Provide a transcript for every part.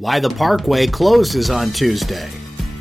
why the Parkway closes on Tuesday,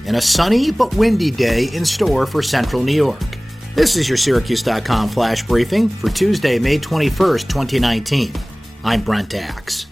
and a sunny but windy day in store for central New York. This is your Syracuse.com flash briefing for Tuesday, May 21st, 2019. I'm Brent Axe.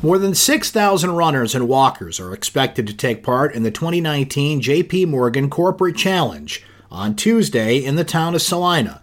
More than 6,000 runners and walkers are expected to take part in the 2019 JP Morgan Corporate Challenge on Tuesday in the town of Salina.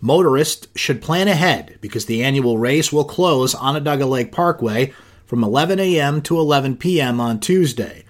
Motorists should plan ahead because the annual race will close Onondaga Lake Parkway from 11 a.m. to 11 p.m. on Tuesday.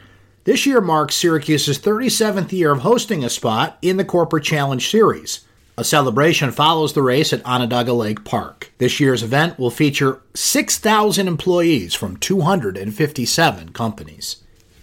This year marks Syracuse's 37th year of hosting a spot in the Corporate Challenge Series. A celebration follows the race at Onondaga Lake Park. This year's event will feature 6,000 employees from 257 companies.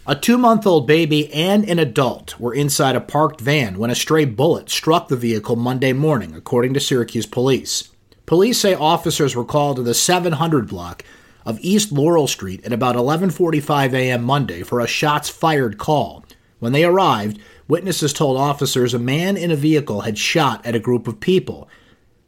A two month old baby and an adult were inside a parked van when a stray bullet struck the vehicle Monday morning, according to Syracuse police. Police say officers were called to the 700 block of East Laurel Street at about 11:45 a.m. Monday for a shots fired call. When they arrived, witnesses told officers a man in a vehicle had shot at a group of people.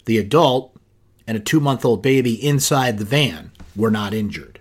The adult and a 2-month-old baby inside the van were not injured.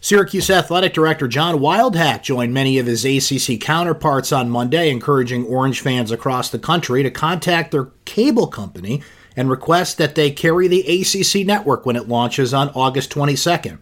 Syracuse Athletic Director John Wildhack joined many of his ACC counterparts on Monday, encouraging Orange fans across the country to contact their cable company and request that they carry the ACC network when it launches on August 22nd.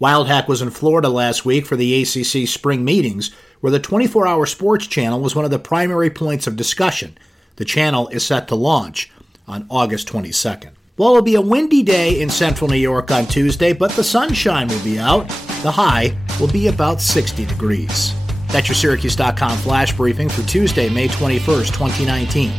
Wildhack was in Florida last week for the ACC spring meetings, where the 24 hour sports channel was one of the primary points of discussion. The channel is set to launch on August 22nd. Well, it'll be a windy day in central New York on Tuesday, but the sunshine will be out. The high will be about 60 degrees. That's your Syracuse.com flash briefing for Tuesday, May 21st, 2019.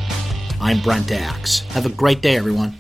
I'm Brent Axe. Have a great day, everyone.